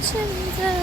içimde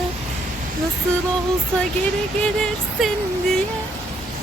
Nasıl olsa geri gelirsin diye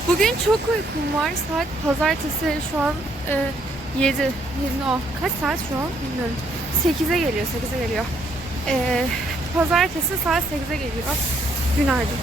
Bugün çok uykum var. Saat pazartesi şu an e, 7. 7 o. Kaç saat şu an bilmiyorum. 8'e geliyor. 8'e geliyor. E, pazartesi saat 8'e geliyor. Günaydın.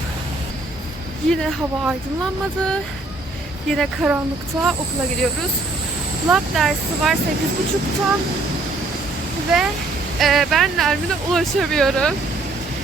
Yine hava aydınlanmadı. Yine karanlıkta okula gidiyoruz. Lab dersi var 8.30'da. Ve e, ben Nermin'e ulaşamıyorum.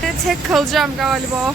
Tek kalacağım galiba.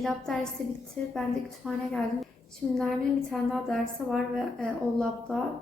Lab dersi bitti. Ben de kütüphaneye geldim. Şimdi Nermin'in bir tane daha dersi var ve e, o labda.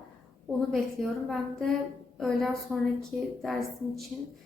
Onu bekliyorum. Ben de öğleden sonraki dersim için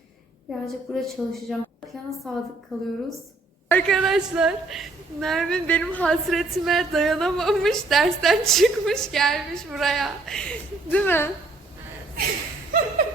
birazcık burada çalışacağım. Plana sadık kalıyoruz. Arkadaşlar, Nermin benim hasretime dayanamamış, dersten çıkmış gelmiş buraya. Değil mi?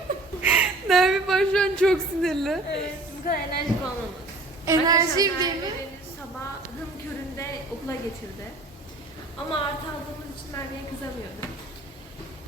Nermin şu an çok sinirli. Evet, bu kadar enerjik olmamız. Enerjiyim Arkadaşlar, değil mi? Merve beni sabahın köründe okula getirdi. Ama artı aldığımız için Merve'ye kızamıyordum.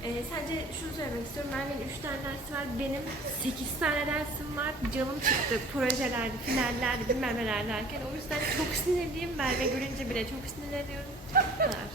Ee, sadece şunu söylemek istiyorum. Merve'nin 3 tane dersi var. Benim 8 tane dersim var. Canım çıktı. Projelerdi, finallerdi, bilmem neler derken. O yüzden çok sinirliyim. Merve görünce bile çok sinirleniyorum. Bu kadar.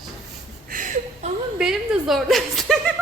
Ama benim de zor derslerim.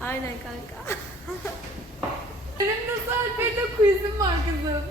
Aynen kanka. benim de Serpil'le quizim var kızım.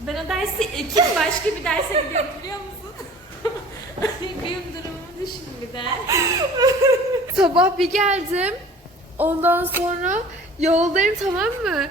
Ben o dersi ekip başka bir derse gidiyorum biliyor musun? Benim durumumu düşün bir de. Sabah bir geldim. Ondan sonra yoldayım tamam mı?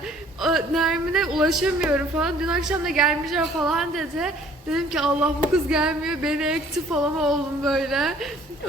Nermin'e ulaşamıyorum falan. Dün akşam da gelmeyeceğim falan dedi. Dedim ki Allah bu kız gelmiyor beni ekti falan oldum böyle.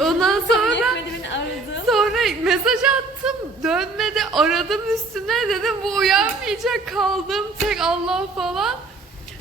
Ondan sonra sonra mesaj attım dönmedi aradım üstüne dedim bu uyanmayacak kaldım tek Allah falan.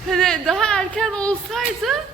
Hani daha erken olsaydı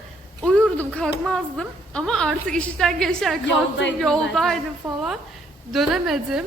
uyurdum kalkmazdım ama artık işten geçer kalktım Yoldaydın yoldaydım falan dönemedim.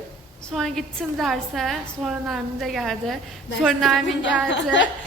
Sonra gittim derse sonra Nermin de geldi. Sonra Nermin geldi.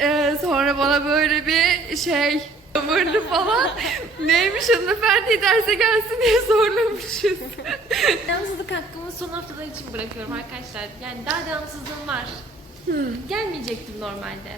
Ee, sonra bana böyle bir şey tavırlı falan neymiş hanımefendi derse gelsin diye zorlamışız. Devamsızlık hakkımı son haftalar için bırakıyorum arkadaşlar. Yani daha devamsızlığım var. Gelmeyecektim normalde.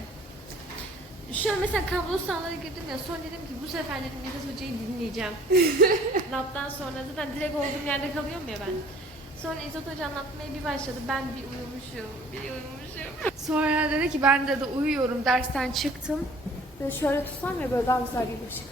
Şu an mesela kablo sağlara girdim ya sonra dedim ki bu sefer dedim Yıldız Hoca'yı dinleyeceğim. Labdan sonra zaten direkt olduğum yerde kalıyorum ya ben. Sonra İzzet Hoca anlatmaya bir başladı. Ben bir uyumuşum, bir uyumuşum. Sonra dedi ki ben de, de uyuyorum dersten çıktım. Ve şöyle tutsam ya böyle daha güzel gibi ışık.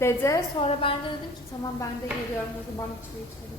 Dedi. Sonra ben de dedim ki tamam ben de geliyorum o zaman içeri içeri.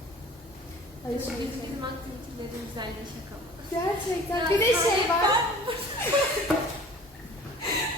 Bizim, şimdi bizim aktivitelerimiz güzel şaka mı? Gerçekten. Ya bir de şey var.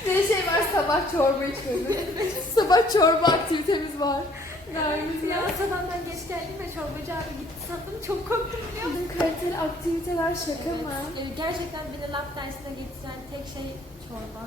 bir de şey var sabah çorba içmemiz. sabah çorba aktivitemiz var. Nermin Ya sabahdan geç geldim ve çorbacı abi gitti sandım. Çok korktum biliyor musun? Kaliteli aktiviteler şaka mı? Yani gerçekten beni lab dersine getiren tek şey çorba.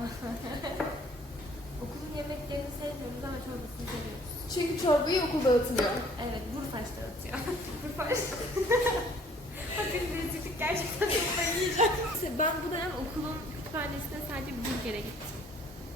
Okulun yemeklerini sevmiyoruz ama çorbasını seviyoruz. Çünkü çorbayı okulda atılıyor. Evet, Burfaş dağıtıyor. Burfaş. Bakın rezillik gerçekten çok ben yiyeceğim. Ben bu dönem okulun kütüphanesine sadece bir kere gittim.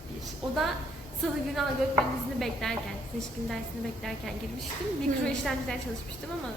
Bir. O da salı günü Gökmen'in izni beklerken, seçkin dersini beklerken girmiştim. Mikro işlemciler çalışmıştım ama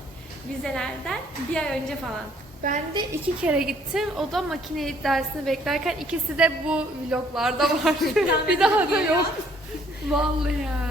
vizelerden bir ay önce falan. Ben de iki kere gittim. O da makine dersini beklerken ikisi de bu vloglarda var. bir daha da yok. Vallahi ya.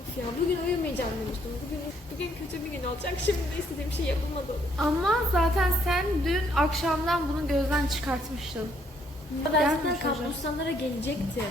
Of ya bugün uyumayacağım demiştim. Bugün bugün kötü bir gün olacak. Şimdi de istediğim şey yapılmadı. Ama zaten sen dün akşamdan bunu gözden çıkartmıştın. Ben zaten Gelmiş hocam. gelecektim.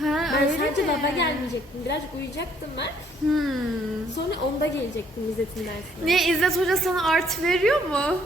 Ha, Ben öyle sadece mi? lava gelmeyecektim. Birazcık uyuyacaktım ben. Hmm. Sonra onda gelecektim İzzet'in dersine. Ne İzzet Hoca sana artı veriyor mu?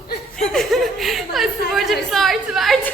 Asim Hoca bize artı verdi.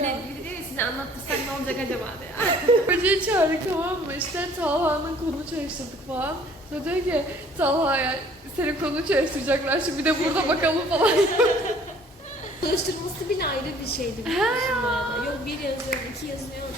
Ne biri diyor ya size anlattırsak ne olacak acaba diye. Hocayı çağırdık tamam mı? İşte Talha'nın kolunu çalıştırdık falan. Sonra diyor ki Talha'ya senin kolunu çalıştıracaklar şimdi bir de burada bakalım falan. Çalıştırması bile ayrı bir şeydi. arada? Yok bir yazıyor, iki yazıyor.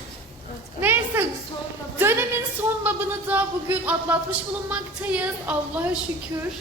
Neyse dönemin son babını da bugün atlatmış bulunmaktayız. Allah'a şükür.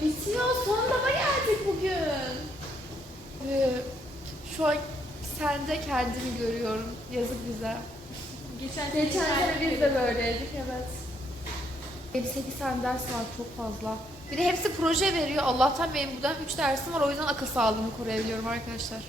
Bitiyor son baba geldik bugün. Ee, şu an sende kendimi görüyorum. Yazık bize. Geçen, Geçen sene biz de böyleydik evet. Benim 8 tane ders var çok fazla. Bir de hepsi proje veriyor. Allah'tan benim bu dönem 3 dersim var. O yüzden akıl sağlığımı koruyabiliyorum arkadaşlar.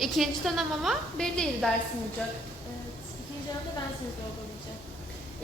İkinci dönem ama benim de 7 dersim olacak. Evet. İkinci dönemde ben seni zorlamayacağım.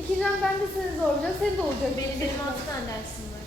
İkinci dönem ben de seni zorlayacağım. Senin de olacak. Benim, benim altı tane dersim var.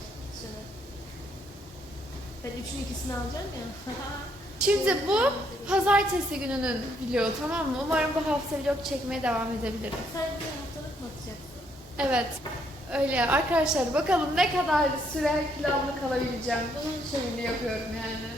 Ben üçün ikisini alacağım ya. Şimdi bu pazartesi gününün vlogu tamam mı? Umarım bu hafta vlog çekmeye devam edebilirim. Sen bir haftalık mı atacaksın? Evet. Öyle arkadaşlar bakalım ne kadar süre planlı kalabileceğim. Bunun şeyini yapıyorum yani.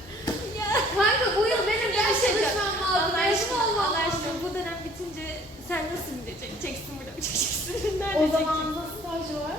Kanka bu yıl benim ders çalışmam lazım. Mezun olmam lazım. bu dönem bitince sen nasıl bileceksin? Çeksin burada mı çekeceksin? Nerede O zaman da staj var.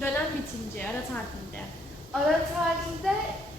Dönem bitince, ara tatilde. Ara tatilde,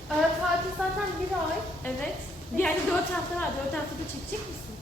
ara tatil zaten bir ay. Evet. Yani dört hafta var. Dört haftada çekecek misin?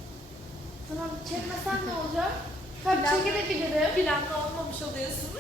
Tamam çekmesen ne olacak? Tabii çekebilirim. Planlı olmamış oluyorsun.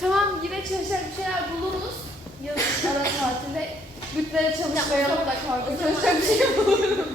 Tamam yine çalışacak bir şeyler buluruz. Yazın ara tatilde. Bütlere çalışmayalım da kanka. Çalışacak bir şey bulurum.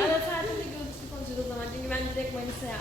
ara tatilde görüntülü konuşuruz o zaman. Çünkü ben direkt Manisa'ya.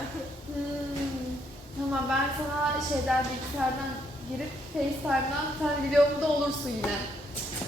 Hmm, Tamam ben sana şeyden bilgisayardan girip FaceTime'dan sen videomda olursun yine.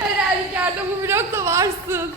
Her halükarda bu vlogda varsın.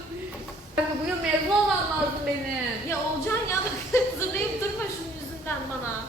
Bu yıl mezun olmam lazım benim. Ya olacaksın ya. Zırlayıp durma şunun yüzünden bana.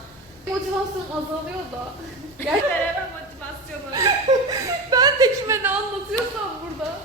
Motivasyonum azalıyor da. Veremem motivasyonu. ben de kime ne anlatıyorsam burada.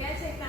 Gerçekten.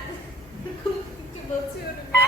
Konuştukça batıyorum ya.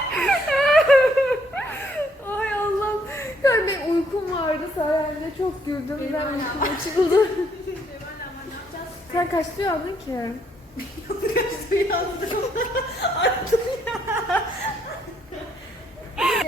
Ay Allah'ım. Yani benim uykum vardı sayende çok güldüm. Benim ben uykum açıldı. Hala ama ne yapacağız? Sen kaçta uyandın ki?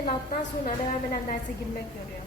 Lattan sonra ara vermeden derse girmek yoruyor.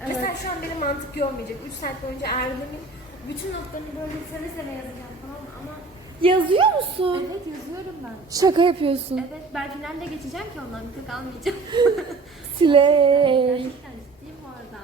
Evet. Mesela şu an benim mantık yormayacak. 3 saat boyunca Erdem'in bütün notlarını böyle seve seve yazacağım tamam mı? Ama Yazıyor musun? evet yazıyorum ben. Şaka yapıyorsun. Evet ben finalde geçeceğim ki ondan bir tek almayacağım. Slay. Gerçekten ciddiyim bu arada.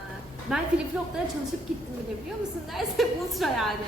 Ben flip-floplara çalışıp gittim bile biliyor musun? Derse ultra yani.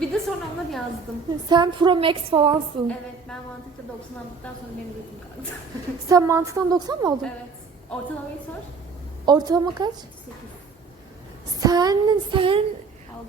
Bir de sonra onları yazdım. Sen Pro Max falansın. Evet ben mantıkta 90 aldıktan sonra benim götüm kalktı. Sen mantıktan 90 mı aldın? evet. Ortalamayı sor. Ortalama kaç? 8. Sen, sen.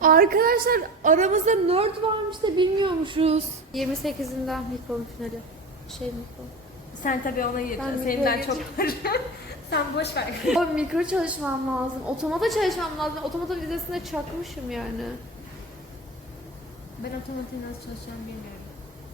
Arkadaşlar aramızda nerd varmış da bilmiyormuşuz. 28'inden Mikro'nun finali. Şey Mikro. Sen tabii ona Ben gireceksin. mikroya çok var. Sen boş ver. Mikro çalışmam lazım. Otomata çalışmam lazım. Otomata vizesine çakmışım yani. Ben otomatiği nasıl çalışacağımı bilmiyorum.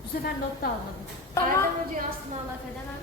Bu sefer not da almadım. Erdem Hoca'yı asla laf edemem.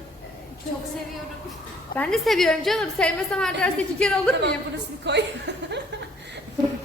Çok seviyorum. Ben de seviyorum canım. Sevmesem her derste iki kere alır mıyım? burasını koy.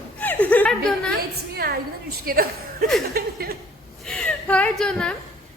Her dönem, Yetmiyor her gün üç kere. her dönem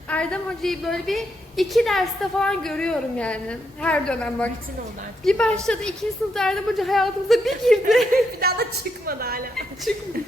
Erdem Hoca'yı böyle bir iki derste falan görüyorum yani. Her dönem bak. Rutin oldu artık. Bir başladı ikinci sınıfta Erdem Hoca hayatımıza bir girdi. bir daha da çıkmadı hala. Çıkmadı.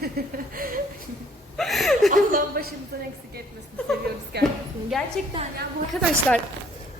Allah başımızdan eksik etmesin. Seviyoruz kendisini. Gerçekten ya bu Arkadaşlar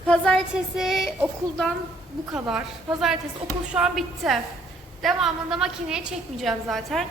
pazartesi okuldan bu kadar. Pazartesi okul şu an bitti. Devamında makineye çekmeyeceğim zaten.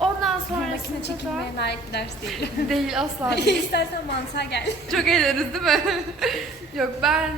Ondan sonra makine çekilmeye layık bir ders değil. değil asla değil. İstersen mantığa gel. Çok eğleniriz değil mi? Yok ben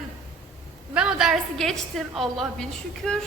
ben o dersi geçtim. Allah bin şükür.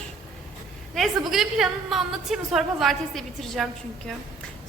Neyse bugünün planını anlatayım mı? Sonra pazartesi bitireceğim çünkü.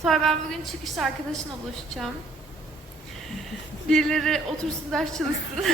Sonra ben bugün çıkışta arkadaşımla buluşacağım. Birileri otursun ders çalışsın.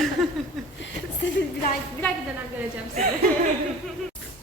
Seni bir ay, bir ay dönem göreceğim seni.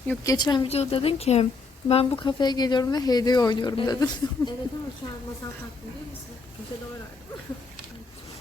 Yok geçen video dedin ki ben bu kafeye geliyorum ve heydeyi oynuyorum dedin. evet ama şu an masal taktım biliyor musun? Köşede oynardım.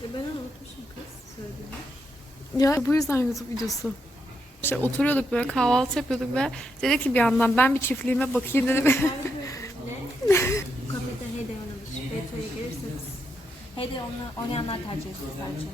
e ben onu unutmuşum kız söylediğini. ya bu yüzden YouTube videosu. İşte oturuyorduk böyle kahvaltı yapıyorduk ve dedik ki bir yandan ben bir çiftliğime bakayım dedim. ne? Bu kafede Heyday oynamış. Retro'ya gelirseniz. Heyday oynayanlar tercih sadece.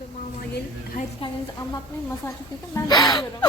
Ve mama gelip hayat hikayenizi anlatmayın. Masal çok yakın. Ben biliyorum.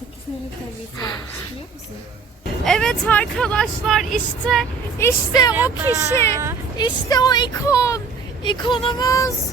Bir tane de 8 minik sevgisi varmış. Biliyor musun? Evet arkadaşlar işte işte o kişi işte o ikon. İkonumuz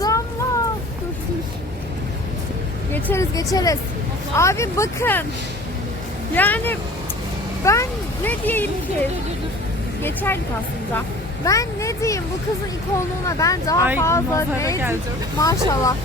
Damla. Dur dur geçeriz geçeriz. Abi bakın. Yani ben ne diyeyim ki? Geçerdik aslında. Ben ne diyeyim bu kızın ikonluğuna? Ben daha Ay, fazla ne geleceğim. maşallah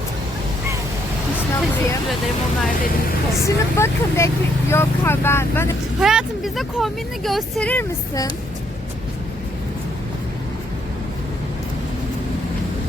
Alayım. Teşekkür ederim onlar benim. Şimdi bakın belki yok ha ben. ben Hayatım bize kombinini gösterir misin?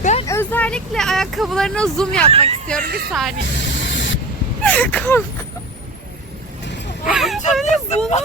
Ben özellikle ayakkabılarına zoom yapmak istiyorum bir saniye. Kanka. Hani bunu,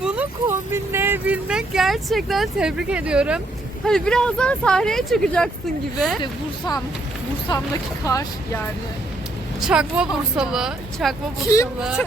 bunu kombinleyebilmek gerçekten tebrik ediyorum. Hani birazdan sahneye çıkacaksın gibi. İşte Bursam, Bursam'daki kar yani. Çakma Bursalı. Çakma Bursalı.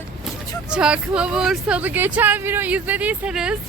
Çakma Bursalı. Geçen video izlediyseniz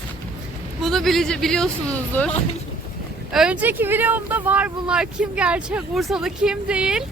bunu bilici- biliyorsunuzdur. Önceki videomda var bunlar. Kim gerçek Bursalı, kim değil.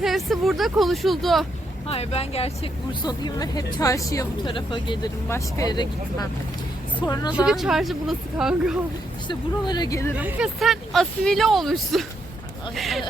Hepsi burada konuşuldu. Hayır ben gerçek Bursalıyım ve hep çarşıya bu tarafa gelirim. Başka yere gitmem. Sonra da Çünkü çarşı burası kanka. işte buralara gelirim. Ve sen asimile olmuşsun.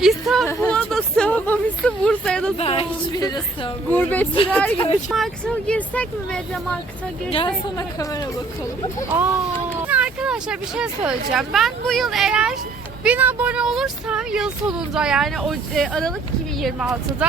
İstanbul'a da sığamamışsın, Bursa'ya da Ben sığamamışsın. hiçbir yere sığamıyorum. Gurbetçiler gibi. Market'a girsek mi? Media Market'a girsek Gel sana kamera bakalım. Aa. Arkadaşlar bir şey söyleyeceğim. Ben bu yıl eğer 1000 abone olursam yıl sonunda yani o e, Aralık 2026'da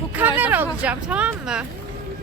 Çok kamera alacağım tamam mı?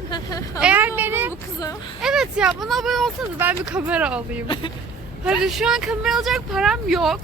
Eğer beni- bu kıza. Evet ya buna abone olsanız ben bir kamera alayım. Hadi şu an kamera alacak param yok.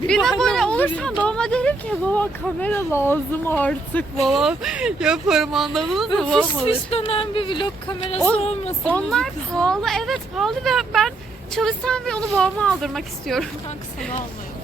Bir 1000 bahane abone uydurayım. olursam babama derim ki baba kamera lazım artık falan yaparım anladınız mı? Böyle Babam fiş alır. fiş dönen bir vlog kamerası On- olmasın. Onlar bu kızın. pahalı evet pahalı ve ben çalışsam ve onu babama aldırmak istiyorum. Kanka sana alma yok.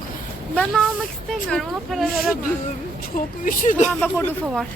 Ben almak istemiyorum. Ona para veremem. Çok üşüdüm. Tamam bak orada UFO var.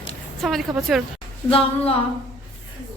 Tamam hadi kapatıyorum. Damla.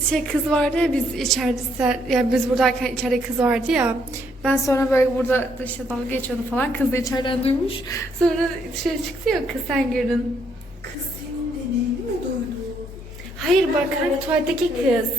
Şey kız vardı ya biz içeride yani biz buradayken içeride kız vardı ya. Ben sonra böyle burada işte dalga geçiyordu falan. Kız da içeriden duymuş. Sonra dışarı çıktı ya kız sen girdin. Kız senin dediğini mi duydu? Hayır bak hani tuvaletteki kız.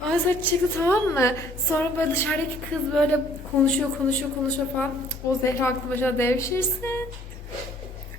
Ay saç çıktı tamam mı? Sonra böyle dışarıdaki kız böyle konuşuyor konuşuyor konuşuyor falan. O Zehra aklı başına devşirsin.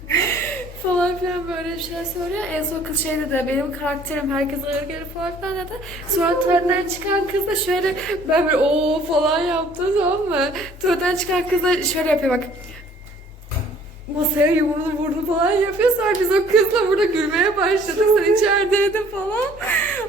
falan filan böyle bir şeyler söylüyor. En son kız şey dedi benim karakterim herkes ağır gelir falan filan dedi. Sonra tuvaletten çıkan kız da şöyle ben böyle o falan yaptım tamam mı? Tuvaletten çıkan kız da şöyle yapıyor bak masaya yumruğunu vurdu falan yapıyor. Sonra biz o kızla burada gülmeye başladık. Sen içerideydin falan.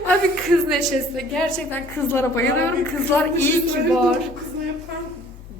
Abi kız neşesi. Gerçekten kızlara bayılıyorum. Kızlar iyi ki var. Bu kıza yapan,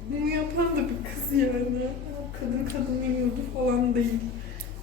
bunu yapan da bir kız yani. Kadın kadın yiyordu falan değil.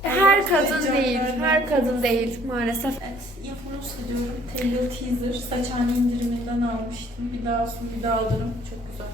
Her kadın değil. Her kadın değil maalesef. Evet, Influence ediyorum. Taylor Teaser saçhane indiriminden almıştım. Bir daha sun, bir daha alırım. Çok güzel.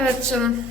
Evet canım.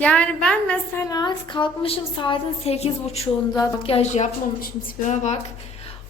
Yani ben mesela kalkmışım saatin 8.30'unda makyaj yapmamışım tipime bak.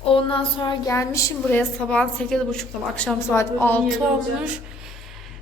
Ondan sonra gelmişim buraya sabah 8.30'da akşam saat Böyle 6 yerince. olmuş.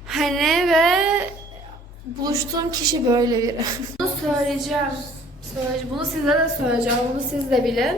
Hani ve buluştuğum kişi böyle biri. Bunu söyleyeceğim. Bunu size de söyleyeceğim. Bunu siz de bilin.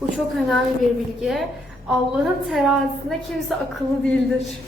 Bu çok önemli bir bilgi. Allah'ın terazisinde kimse akıllı değildir.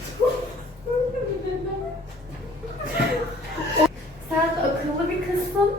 Sen akıllı bir kızsın.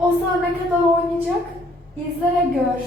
O sana ne kadar oynayacak? İzle ve gör.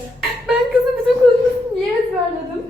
Ben kızın bütün konuşmasını niye ezberledim?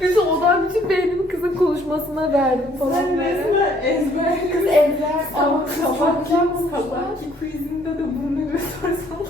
Bütün odan bütün beynimi kızın konuşmasına verdim falan. Sen resmen ezber Kız ezber. Ama sabahki, quizinde de bunu bir sorsan.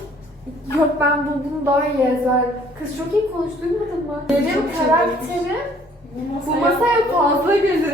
Yok ben bu, bunu daha iyi ezber. Kız çok iyi konuştu duymadın mı? Benim şey karakterim Bu bu masaya fazla gelir.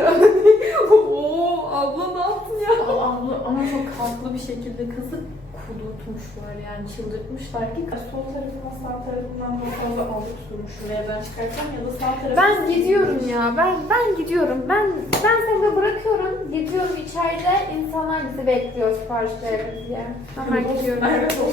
Oo abla ne yaptın ya? Abla ama çok haklı bir şekilde kızı kudurtmuşlar yani çıldırtmışlar ki sol tarafından sağ tarafından daha fazla aldık sürmüş şuradan çıkarken ya da sağ tarafından Ben gidiyorum ya. Ben ben gidiyorum. Ben ben seni de bırakıyorum. Gidiyorum içeride insanlar bizi bekliyor siparişlerimiz diye. Hemen gidiyorum.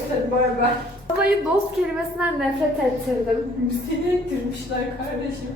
Hadi bay bay. Vallahi dost kelimesinden nefret ettirdim. Seni ettirmişler kardeşim.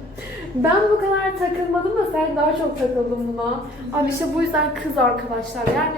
Ben bu kadar takılmadım da sen daha çok takıldın buna. Abi işte bu yüzden kız arkadaşlar. Yani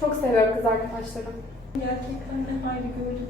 çok seviyorum kız arkadaşlarım. Ne hali gördük.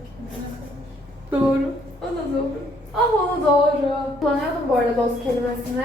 Doğru. O da doğru. Ama o da doğru. Kullanıyordum bu arada dost kelimesini.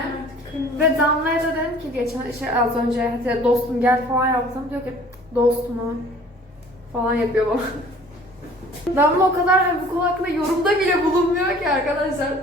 Ve Damla'ya da dedim ki geçen işte az önce hadi dostum gel falan yaptım. Diyor ki dost mu? Falan yapıyor bana. Damla o kadar hani bu konu hakkında yorumda bile bulunmuyor ki arkadaşlar.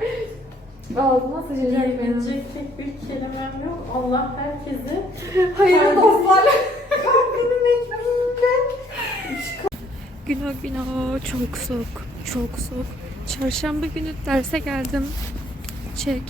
Ağzıma sıçacak benim. Diyebilecek tek bir kelimem yok. Allah herkesi Hayır dostlar. Kalbinin ekmeğinde. Günah günah çok soğuk. Çok soğuk. Çarşamba günü derse geldim. gerçek.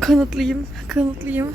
Kanıtlıyım, kanıtlıyım.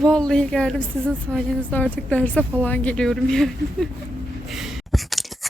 Vallahi geldim sizin sayenizde artık derse falan geliyorum yani.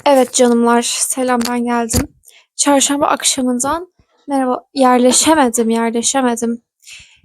evet canımlar, selam ben geldim. Çarşamba akşamından merhaba, yerleşemedim, yerleşemedim.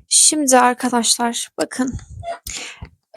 Şimdi arkadaşlar bakın.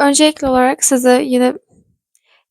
Öncelikli olarak size yine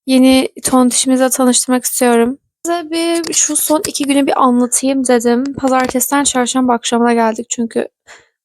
yeni tontişimizle tanıştırmak istiyorum. Size bir şu son iki günü bir anlatayım dedim. Pazartesiden çarşamba akşamına geldik çünkü.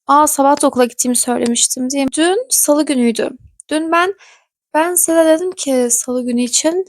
Aa sabah da okula gittiğimi söylemiştim mi? Dün salı günüydü. Dün ben ben size dedim ki salı günü için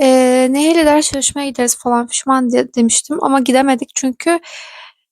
eee Nehir'le ders çalışmaya gideriz falan pişman de- demiştim ama gidemedik çünkü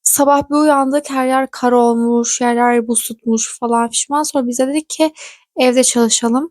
sabah bir uyandık her yer kar olmuş, yerler buz tutmuş falan pişman. Sonra bize dedik ki evde çalışalım.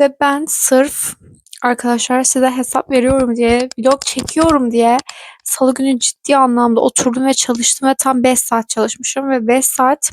Ve ben sırf arkadaşlar size hesap veriyorum diye, vlog çekiyorum diye salı günü ciddi anlamda oturdum ve çalıştım ve tam 5 saat çalışmışım ve 5 saat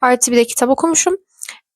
artı bir de kitap okumuşum.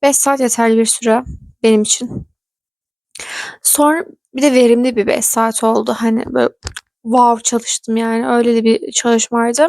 5 saat yeterli bir süre benim için. Sonra bir de verimli bir 5 saat oldu. Hani böyle wow çalıştım yani öyle de bir çalışmaydı.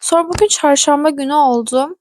Sonra bugün çarşamba günü oldu.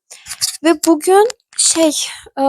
Ve bugün şey e,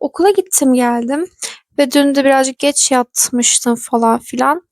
okula gittim geldim. Ve dün de birazcık geç yatmıştım falan filan.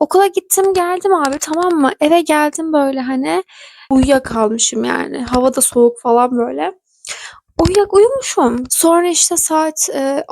Okula gittim geldim abi tamam mı? Eve geldim böyle hani uyuyakalmışım yani. Hava da soğuk falan böyle. Uyuyak uyumuşum. Sonra işte saat e,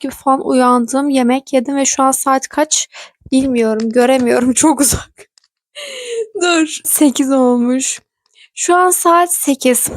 gibi falan uyandım. Yemek yedim ve şu an saat kaç bilmiyorum. Göremiyorum. Çok uzak. Dur. 8 olmuş. Şu an saat 8.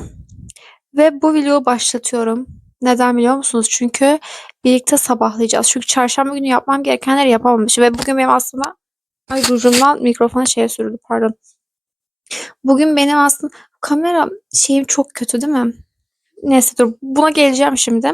Ve bu vlogu başlatıyorum. Neden biliyor musunuz? Çünkü birlikte sabahlayacağız. Çünkü çarşamba günü yapmam gerekenleri yapamamışım. Ve bugün benim aslında... Ay rujumdan mikrofona şeye sürüldü pardon. Bugün benim aslında kamera şeyim çok kötü değil mi? Neyse dur buna geleceğim şimdi.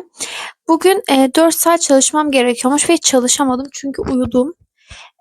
Bugün e, 4 saat çalışmam gerekiyormuş ve çalışamadım çünkü uyudum.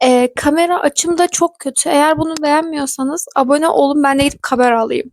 E, kamera açım da çok kötü. Eğer bunu beğenmiyorsanız abone olun ben de gidip kamera alayım.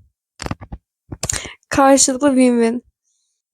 Karşılıklı win-win.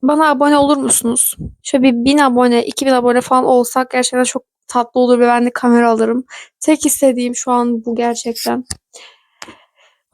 Bana abone olur musunuz? Şöyle bir 1000 abone, 2000 abone falan olsak gerçekten çok tatlı olur ve ben de kamera alırım. Tek istediğim şu an bu gerçekten.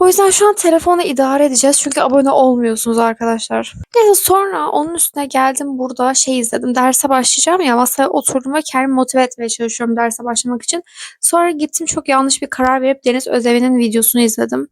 O yüzden şu an telefonla idare edeceğiz çünkü abone olmuyorsunuz arkadaşlar. Neyse sonra onun üstüne geldim burada şey izledim. Derse başlayacağım ya masaya oturdum ve kendimi motive etmeye çalışıyorum derse başlamak için. Sonra gittim çok yanlış bir karar verip Deniz Özevi'nin videosunu izledim.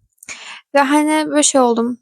Ve hani böyle şey oldum.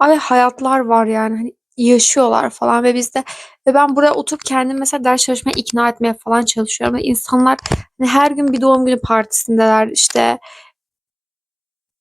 Ay hayatlar var yani hani yaşıyorlar falan ve bizde ve ben buraya oturup kendim mesela ders çalışmaya ikna etmeye falan çalışıyorum. Ve insanlar hani her gün bir doğum günü partisindeler işte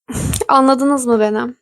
Anladınız mı beni?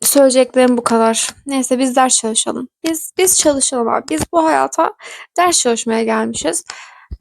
Söyleyeceklerim bu kadar. Neyse biz ders çalışalım. Biz biz çalışalım abi. Biz bu hayata ders çalışmaya gelmişiz.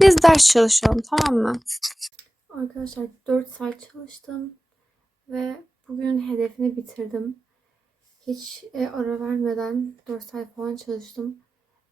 Biz ders çalışalım tamam mı? Arkadaşlar 4 saat çalıştım ve bugün hedefini bitirdim. Hiç e, ara vermeden 4 saat falan çalıştım.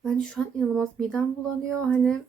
Ben şu an inanılmaz midem bulanıyor. Hani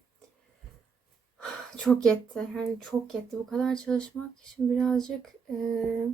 çok yetti. Yani çok yetti bu kadar çalışmak. Şimdi birazcık eee,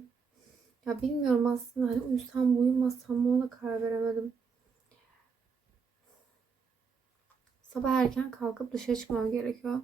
ya bilmiyorum aslında hani uyusam mı uyumasam mı ona karar veremedim. Sabah erken kalkıp dışarı çıkmam gerekiyor.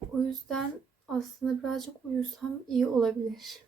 O yüzden aslında birazcık uyusam iyi olabilir.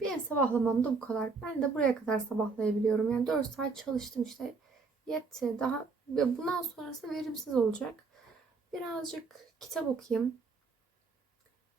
Benim sabahlamam da bu kadar. Ben de buraya kadar sabahlayabiliyorum. Yani 4 saat çalıştım işte. Yetti. Daha bundan sonrası verimsiz olacak. Birazcık kitap okuyayım.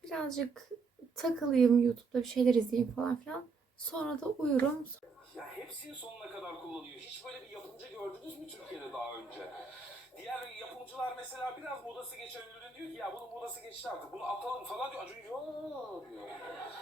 Birazcık takılayım YouTube'da bir şeyler izleyeyim falan filan. Sonra da uyurum. Ya hepsini sonuna kadar kullanıyor. Hiç böyle bir yapımcı gördünüz mü Türkiye'de daha önce? Diğer yapımcılar mesela biraz modası geçen ürün diyor ki ya bunun modası geçti artık bunu atalım falan diyor. Acun yo diyor.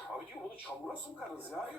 Abi diyor bunu çamura sokarız ya.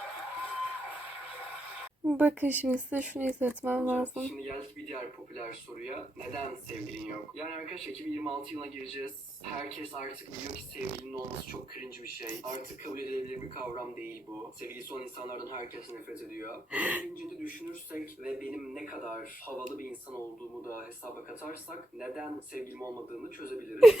Bakın şimdi size şunu izletmem lazım. Şimdi geldik bir diğer popüler soruya. Neden sevgilin yok? Yani arkadaşlar 2026 yılına gireceğiz. Herkes artık biliyor ki sevgilinin olması çok cringe bir şey. Artık kabul edilebilir bir kavram değil bu. Sevgilisi olan insanlardan herkes nefret ediyor. Bunun bilincinde düşünürsek ve benim ne kadar havalı bir insan olduğumu da hesaba katarsak neden sevgilim olmadığını çözebiliriz.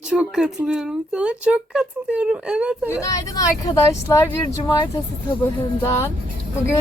Yani Çok katılıyorum sana çok katılıyorum evet evet. Günaydın arkadaşlar bir cumartesi sabahından. Bugün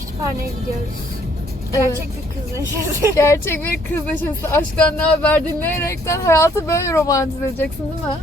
Kütüphaneye gidiyoruz. evet, Gerçek bir kız neşesi. gerçek bir kız neşesi aşktan ne haber dinleyerekten hayatı böyle romantize edeceksin değil mi?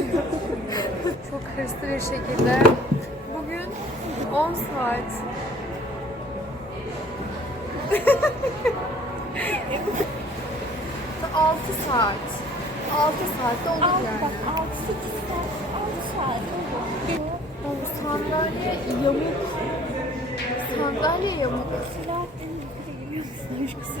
Sandalye yamuk. Selahattin yukarı giriyor musun aşkısı?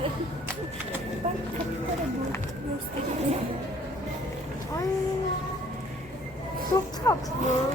Bak kapılara göstereyim. Ay. Çok tatlı.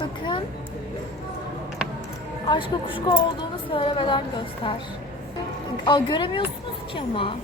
Bakın. Aşk kuşku olduğunu söylemeden göster. Aa, göremiyorsunuz ki ama.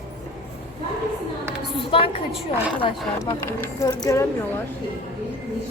Sudan kaçıyor arkadaşlar. Bak gör- göremiyorlar.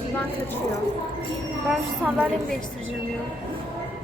Sudan kaçıyor. Ben şu sandalyemi değiştireceğim ya.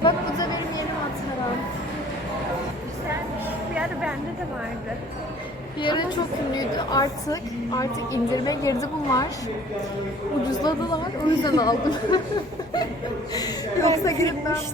Bak bu da benim yeni mataram. Güzelmiş. Bir ara bende de vardı. Bir ara çok ünlüydü. Artık artık indirime girdi bunlar. Ucuzladılar. O yüzden aldım. Yoksa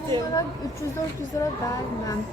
bunlara 300-400 lira vermem.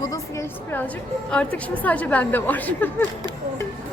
Modası geçti birazcık. Artık şimdi sadece bende var.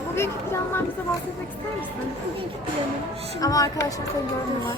Bugünkü planlar bize bahsetmek ister misin? Bugünkü planım şimdi Ama arkadaşlar seni görmüyorlar.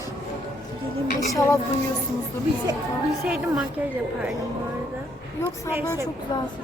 gelin İnşallah duyuyorsunuzdur. Bilse, bilseydim makyaj yapardım bu arada. Yok sen böyle çok güzelsin.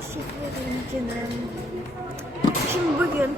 Teşekkür ederim canım. Şimdi bugün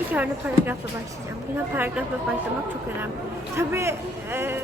bir tane paragrafla başlayacağım. Yine paragrafla başlamak çok önemli. Tabii e,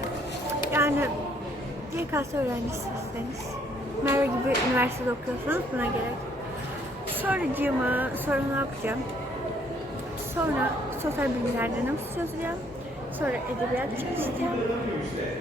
yani YKS öğrencisiyseniz, Merve gibi üniversitede okuyorsanız buna gerek. Sonracığıma, sonra ne yapacağım? Sonra sosyal bilgiler denemesi çözeceğim. Sonra edebiyat çalışacağım.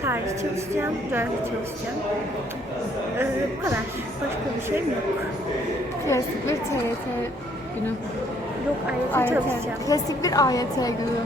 Tarih çalışacağım, coğrafya çalışacağım. Ee, bu kadar. Başka bir şeyim yok. Klasik bir TYT günü. Yok ayrıca AYT. çalışacağım. Klasik bir AYT günü.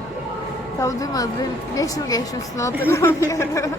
Tabii duymadınız. Benim 5 yıl geçti üstüne hatırlamıyorum.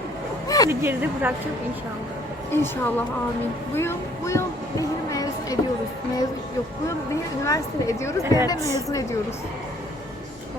Şimdi geride bırakacağım inşallah. İnşallah amin. Bu yıl, bu yıl Nehir mezun ediyoruz. Mezun, yok bu yıl Nehir üniversitede ediyoruz. Beni de Evet. mezun ediyoruz.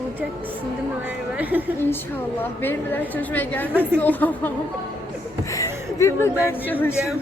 Olacak mısın değil mi Merve? İnşallah. Benim de ders çalışmaya gelmezse olamam. Bir de ders çalışacağım.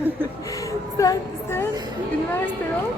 sen, sen üniversite ol.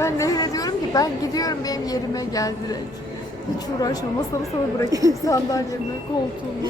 Ben Nehir'e diyorum ki ben gidiyorum benim yerime gel direkt. Hiç uğraşma. Masamı sana bırakayım sandalyemi, koltuğumu.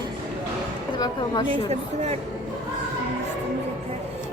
Hadi bakalım başlıyoruz. Neyse bu kadar.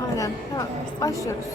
Aynen. Tamam. Başlıyoruz.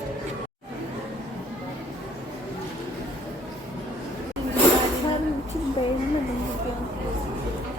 Hiç beğenemedim bugün.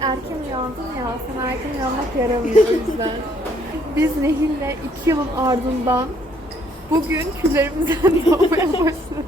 Erken uyandın ya. Sana erken uyanmak yaramıyor o yüzden. Biz Nehir'le iki yılın ardından bugün küllerimizden doğmaya başladık.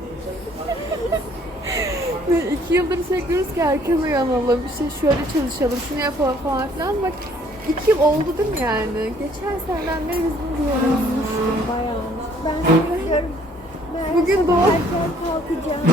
Ve iki yıldır çekiyoruz ki erken uyanalım, işte şöyle çalışalım, şunu yapalım falan filan. Bak iki oldu değil mi yani? Geçen seneden beri biz bunu diyoruz. Bayağı olmuş. Ben. Merve Bugün doğum- erken kalkacağım.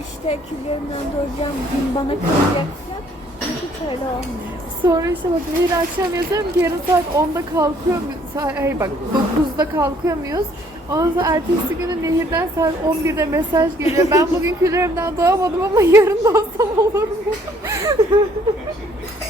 İşte küllerimden doğacağım. Gün bana kalacak falan. Hiç öyle olmuyor. Sonra işte bak Nehir akşam yazıyorum ki yarın saat 10'da kalkıyor muyuz? Hayır bak 9'da kalkıyor muyuz? Ondan sonra ertesi günü Nehir'den saat 11'de mesaj geliyor. Ben bugün küllerimden doğamadım ama yarın doğsam olur mu?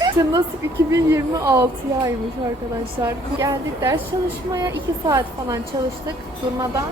işte nasip 2026'yaymış arkadaşlar. Geldik ders çalışmaya 2 saat falan çalıştık durmadan.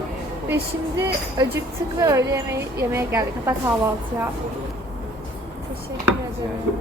Ve şimdi acıktık ve öğle yemeği yemeye geldik. Hatta kahvaltıya. Teşekkür ederim.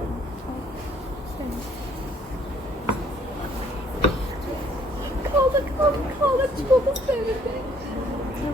Kaldık kaldık çikolata sevdik.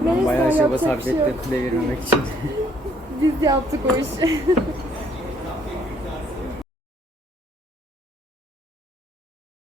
Neyse Bayağı yapacak sarf bir şey yok. ettim devirmemek için. Biz yaptık o işi.